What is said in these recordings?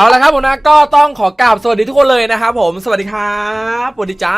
เอาละครับผมนะก็ต้องขอกราบสวัสดีทุกคนเลยนะครับผมสวัสดีครับสวัสดีจ้า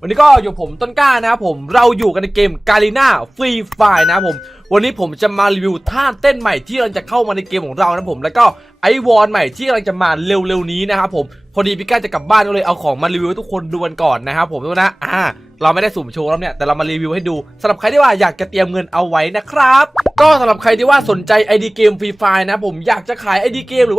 วันนี้ก็อยู่ผมต้นกล้านะครับผมเราอยู่กันในเกมกาลิน่าฟรีไฟนะครับผม วันนี้ผมจะมารีวิวท่าเต้นใหม่ที่กำลังจะเข้ามาในเกมของเรานะผม แล้วก็ไอวอนใหม่ที่กำลังจะมาเร็วๆนี้นะครับผมพอดีพี่ก้าจะกลับบ้านก็เลยเอาของมารีวิวให้ทุกคนดูกันก่อนนะครับผมนนะอ่า เราไม่ได้สุ่มโชว์แล้วเนี่ย แต่เรามารีวิวให้ดูสำหรับใครที่ว่าอยากจะเตรียมเงินเอาไว้นะครับ ก็สำหรับใครที่ว่าสนใจ ID เกมฟรีไฟนะผมอยากจะขาย ID เกมหรือ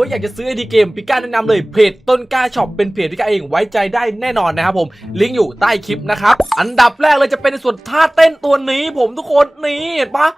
ว่าอยากจะซื้อ ID เกมพี่ก้าแนะนำเลยเพจต้นกล้าช็อปเป็นเพจพี่ก้าเองไว้ใจได้แน่นอนนะครับผมลิงก์อยู่ใต้คลิปนะครับอันดับแรกเลยจะเป็นในส่วนท่าเต้นตัวนี้ผมทุกคนนี่เห็นปะ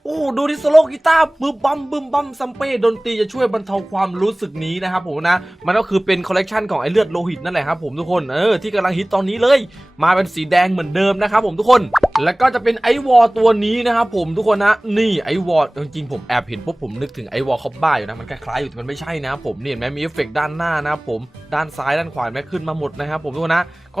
โอ้ดูที่โซโลกีตาร์บึมบัมบึมบัมซัมเป้ดนตรีจะช่วยบรรเทาความรู้สึกนี้นะครับผมนะ มันก็คือเป็นคอลเลกชันของไอเลือดโลหิตนั่นแหละครับผมทุกคนเออที่กำลังฮิตตอนนี้เลย มาเป็นสีแดงเหมือนเดิมนะครับผมทุกคนแล้วก็จะเป็นไอวอลตัวนี้นะครับผมทุกคนนะนี่ไอวอลจริงๆผมแอบเห็นปุ๊บผมนึกถึงไอวอลคอบบ้าอยู่นะมันคล้ายๆอยู่แต่มันไม่ใช่นะครับผมนี่เห็นไหมมีเอฟเฟกต์ด้านหน้านะครับผมด้านซ้ายด้านขวาเห็นขึ้นมาหมดนะครับผมทุกคนนะก็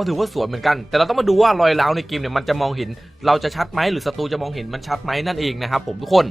ถือว่าสวยเหมือนกัน แต่เราต้องมาดูว่ารอยร้าวในเกมเนี่ยมันจะมองเห็น เราจะชัดไหมหรือศัตรูจะมองเห็นมันชัดไหมนั่นเองนะครับผมทุกคน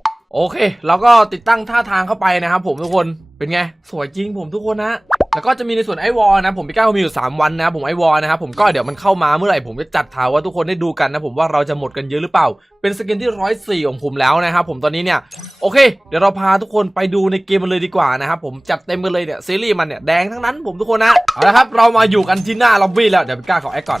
โอเคเราก็ติดตั้งท่าทางเข้าไปนะครับผมทุกคนเป็นไงสวยจริงผมทุกคนนะ แล้วก็จะมีในส่วนไอวอลนะ ผมพี่ก้าวมีอยู่ 3 วันนะผมไอวอลนะครับผมก็เดี๋ยวมันเข้ามาเมื่อไหร่ผมจะจัดถามว่าทุกคนได้ดูกันนะผมว่าเราจะหมดกันเยอะหรือเปล่า เป็นสกินที่ร้อยสี่ของผมแล้วนะครับผมตอนนี้เนี่ยโอเค เดี๋ยวเราพาทุกคนไปดูในเกมมันเลยดีกว่านะครับผมจัดเต็มกันเลยเนี่ยซีรีส์มันเนี่ยแดงทั้งนั้นผมทุกคนนะเอาละครับเรามาอยู่กันที่หน้าล็อบบี้แล้วเดี๋ยวพี่ก้าขอแอคก่อน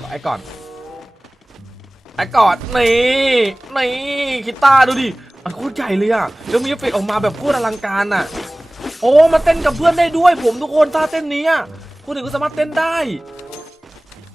ขอแอคก่อนแอคก่อนนี่นี่กีตาดูดิมันโคตรใหญ่เลยอะแล้วมีเอฟเฟกต์ออกมาแบบโคตรอลังการอะ โอ้มาเต้นกับเพื่อนได้ด้วย ผมทุกคนท่าเต้นนี้อะคนอื่นก็สามารถเต้นได้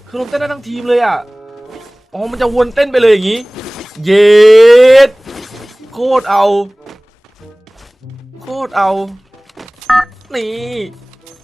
คือเราเต้นได้ทั้งทีมเลยอะอ๋อมันจะวนเต้นไปเลยอย่างนี้ เย็ดโคตรเอา โคตรเอา นี่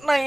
นี่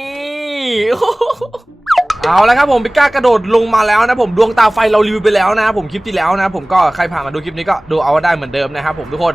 เอาละครับผมปิก้ากระโดดลงมาแล้วนะผมดวงตาไฟเรารีวิวไปแล้วนะผมคลิปที่แล้วนะผมก็ใครผ่านมาดูคลิปนี้ก็ดูเอาได้เหมือนเดิมนะครับผมทุกคน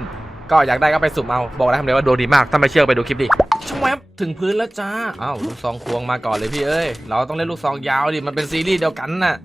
ก็อยากได้ก็ไปสุ่มเอาบอกแล้วทำเลยว่าโดนดีมากถ้าไม่เชื่อไปดูคลิปดิ ช่างแวบถึงพื้นแล้วจ้าอ้าวลูกซองควงมาก่อนเลยพี่เอ้ย เราต้องเล่นลูกซองยาวดิ มันเป็นซีรีส์เดียวกันน่ะ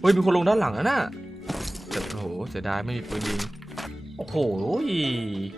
เฮ้ยมีคนลงด้านหลังอะน่ะแต่โอ้โหเสียดายไม่มีปืนยิง โอ้โห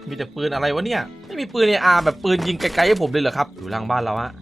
มีแต่ปืนอะไรวะเนี่ย ไม่มีปืนในอาแบบปืนยิงไกลๆให้ผมเลยเหรอครับ อยู่หลังบ้านเราฮะ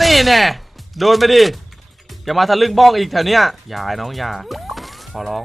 นี่แน่โดนไปดิ อย่ามาทะลึ่งบ้องอีกแถวเนี้ยอย่าไอ้น้องอย่า ขอร้อง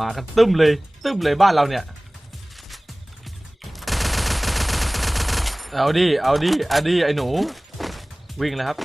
มากันตึ้มเลย ตึ้มเลยบ้านเราเนี่ย เอาดิ เอาดิเอาดิไอ้หนู วิ่งแล้วครับ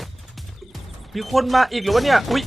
มีคนมาอีกหรือวะเนี่ย อุ้ย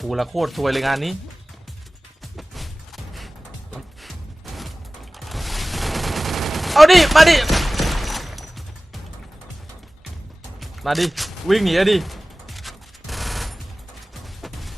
กูละโคตรซวยเลยงานนี้เอาดิ มาดิ มาดิ วิ่งหนีอะดิ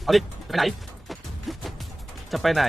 เอาดิ ไปไหน จะไปไหน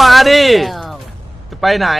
มาดิ จะไปไหน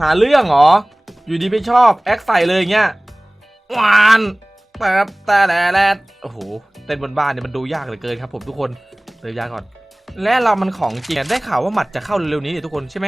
หาเรื่องเหรอ อยู่ดีไม่ชอบ แอคใส่เลยเงี้ยวานแป๊บแต่แลแลโอ้โห เต้นบนบ้านเนี่ยมันดูยากเหลือเกินครับ ผมทุกคนเติมยาก่อน และเรามันของจริงได้ข่าวว่าหมัดจะเข้าเร็วๆนี้เนี่ยทุกคนใช่ไหม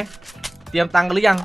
เตรียมตังค์กันหรือยัง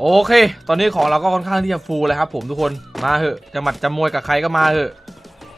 โอเค ตอนนี้ของเราก็ค่อนข้างที่จะฟูลเลยครับ ผมทุกคน มาเหอะ จะหมัดจะมวยกับใครก็มาเหอะ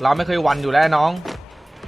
เราไม่เคยวันอยู่แล้วน้อง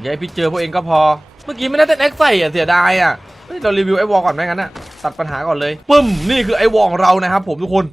อย่าให้พี่เจอพวกเองก็พอ เมื่อกี้ไม่ได้เต้นแอคใส่อะเสียดายอะ เฮ้ยเรารีวิวไอ้วอลก่อนไหมงั้นน่ะ ตัดปัญหาก่อนเลย ปึ้ม นี่คือไอ้วอลของเรานะครับผมทุกคน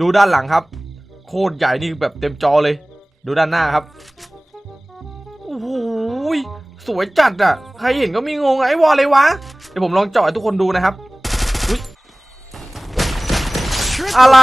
ดูด้านหลังครับ โคตรใหญ่นี่แบบเต็มจอเลย ดูด้านหน้าครับ โอ้โหสวยจัดอะ ใครเห็นก็มีงงไอ้วอลเลยวะ เดี๋ยวผมลองเจาะให้ทุกคนดูนะครับ อะไร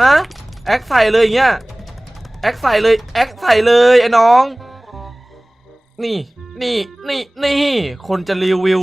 ฮะ แอคใส่เลยอย่างเงี้ย แอคใส่เลย แอคใส่เลยไอ้น้อง นี่ นี่ นี่ นี่ คนจะรีวิว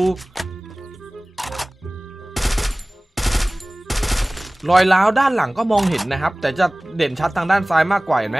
รอยร้าวด้านหลังก็มองเห็นนะครับ แต่จะเด่นชัดทางด้านซ้ายมากกว่าเห็นไหม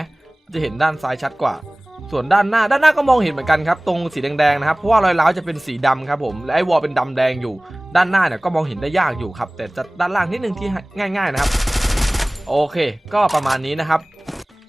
จะเห็นด้านซ้ายชัดกว่า ส่วนด้านหน้า ด้านหน้าก็มองเห็นเหมือนกันครับ ตรงสีแดงๆนะครับ เพราะว่ารอยร้าวจะเป็นสีดำครับผม และไอ้วอลเป็นดำแดงอยู่ ด้านหน้าเนี่ยก็มองเห็นได้ยากอยู่ครับ แต่จะด้านล่างนิดนึงที่ง่ายๆนะครับ โอเค ก็ประมาณนี้นะครับ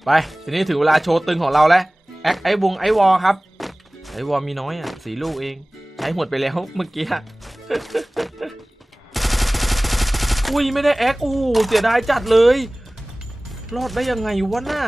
ไปทีนี้ถึงเวลาโชว์ตึงของเราแล้วแอคไอ้วงไอวอลครับไอวอลมีน้อยอะสีลูกเองใช้หมดไปแล้วเมื่อกี้อุ้ยไม่ได้แอคโอ้เสียดายจัดเลย รอดได้ยังไงวะหน่า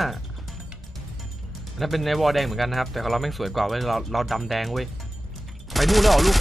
นั่นเป็นในวอลแดงเหมือนกันนะครับ แต่ของเราแม่งสวยกว่าเว้ยเราเราดำแดงเว้ยไปนู่นแล้วเหรอลูก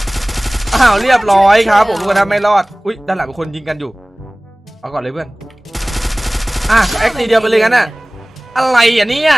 อ้าวเรียบร้อยครับ ผมทุกคนทำไม่รอด อุ้ยด้านหลังเป็นคนยิงกันอยู่ เอาก่อนเลยเพื่อน อะแอคทีเดียวไปเลยกันน่ะ อะไรอะเนี่ย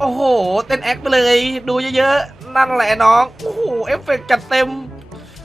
โอ้โห เต้นแอคไปเลย ดูเยอะๆ นั่นแหละน้อง โอ้โห เอฟเฟกต์จัดเต็ม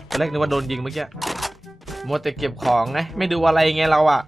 ตอนแรกนึกว่าโดนยิงเมื่อกี้มัวแต่เก็บของไง ไม่ดูอะไรไงเราอะ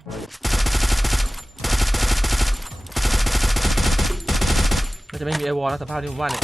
ก็จะไม่มีไอวอลแล้วสภาพที่ผมว่าเนี่ย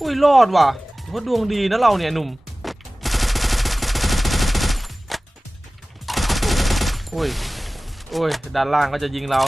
อุ้ยรอดว่ะถือว่าดวงดีนะเราเนี่ยหนุ่มอุ้ยโอ้ยด้านล่างก็จะยิงเรา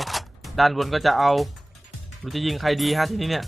ด้านบนก็จะเอาหรือจะยิงใครดีฮะทีนี้เนี่ย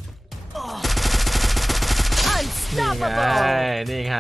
นี่ไง Unstoppable. นี่ไง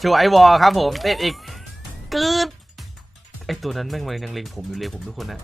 ชูไอวอลครับผมเต้นอีกกึดไอตัวนั้นแม่งมันยังเล็งผมอยู่เลยผมทุกคนนะ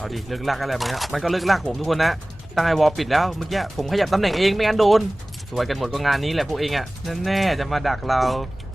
เอาดิเลิกลากอะไรมาเนี่ยมันก็เลิกลากผมทุกคนนะตั้งไอวอลปิดแล้วเมื่อกี้ผมขยับตำแหน่งเองไม่งั้นโดนสวยกันหมดก็งานนี้แหละพวกเองอะแน่ๆจะมาดักเรา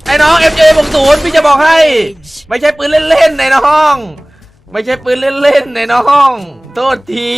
ไอ้น้อง FJ 6 0พี่จะบอกให้ ไม่ใช่ปืนเล่นๆในน้อง ไม่ใช่ปืนเล่นๆในน้อง โทษที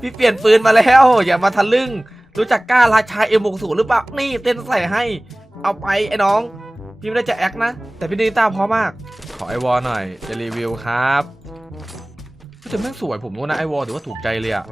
พี่เปลี่ยนปืนมาแล้ว อย่ามาทะลึ่ง รู้จักกล้าราชา M60 หรือเปล่า นี่เต้นใส่ให้ เอาไปไอ้น้อง พี่ไม่ได้จะแอคนะ แต่พี่ดีต้าพร้อมมาก ขอไอวอลหน่อย จะรีวิวครับ แต่แม่งสวยผมว่านะไอวอลถือว่าถูกใจเลยอะ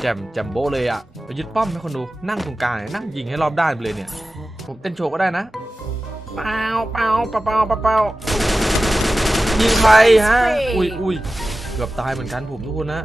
แจ่มแจ่มโบะเลยอะไปยึดป้อมให้คนดูนั่งตรงกลางเนี่ยนั่งยิงให้รอบด้านไปเลยเนี่ย ผมเต้นโชว์ก็ได้นะเปล่าเปล่าเปล่าเปล่าเปล่าเปล่ายิงใครฮะอุ้ยอุ้ยเกือบตายเหมือนกันผมทุกคนนะ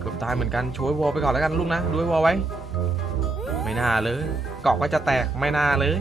เกือบตายเหมือนกันโชว์ไอ้วอลไปก่อนแล้วกันลูกนะดูไอ้วอลไว้ ไม่น่าเลยเกาะก็จะแตกไม่น่าเลย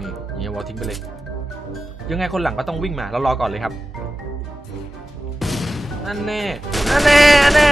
นี่ยิงไอ้วอลทิ้งไปเลยยังไงคนหลังก็ต้องวิ่งมาเรารอก่อนเลยครับ นั่นแน่นั่นแน่นั่นแน่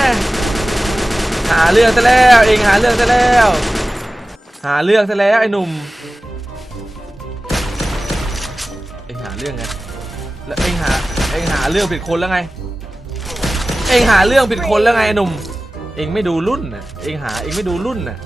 หาเรื่องซะแล้ว เองหาเรื่องซะแล้ว หาเรื่องซะแล้วไอ้หนุ่มเองหาเรื่องไงแล้วเองหาเองหาเรื่องผิดคนแล้วไง เองหาเรื่องผิดคนแล้วไงไอ้หนุ่ม เองไม่ดูรุ่นน่ะเองหาเองไม่ดูรุ่นน่ะ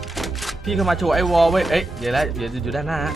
พี่เข้ามาโชว์ไอ้วอลไว้เอ้ยเดี๋ยวแล้วเดี๋ยวอยู่ด้านหน้าฮะ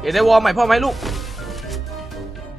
เอ็นไอ้วอลใหม่พ่อไหมลูก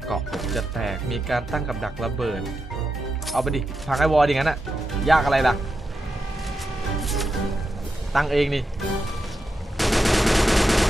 เกาะจะแตกมีการตั้งกับดักระเบิด เอาไปดิพังไอ้วอลดิงั้นน่ะยากอะไรล่ะ ตั้งเองนี่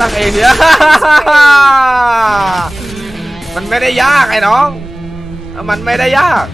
ตั้งเองเนี่ยมันไม่ได้ยากไอ้น้อง มันไม่ได้ยาก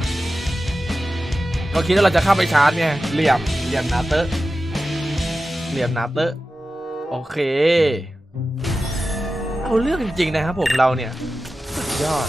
ก็คิดว่าเราจะเข้าไปชาร์จไงเหลี่ยม เหลี่ยมนาเตอร์เหลี่ยมนาเตอร์โอเค เอาเรื่องจริงๆนะครับผมเราเนี่ย สุดยอด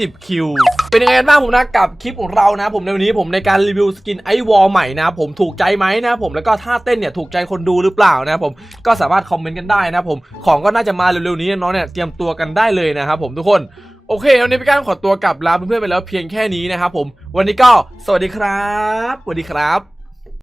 10 คิว เป็นยังไงกันบ้างผมนะกับคลิปของเรานะ ผมในวันนี้ผมในการรีวิวสกินไอวอลใหม่นะ ผมถูกใจไหมนะ ผมแล้วก็ท่าเต้นเนี่ยถูกใจคนดูหรือเปล่านะ ผมก็สามารถคอมเมนต์กันได้นะ ผมของก็น่าจะมาเร็วๆนี้น้องเนี่ยเตรียมตัวกันได้เลยนะครับผมทุกคนโอเควันนี้พี่ก้านขอตัวกลับลาเพื่อนๆไปแล้วเพียงแค่นี้นะครับผม วันนี้ก็สวัสดีครับสวัสดีครับ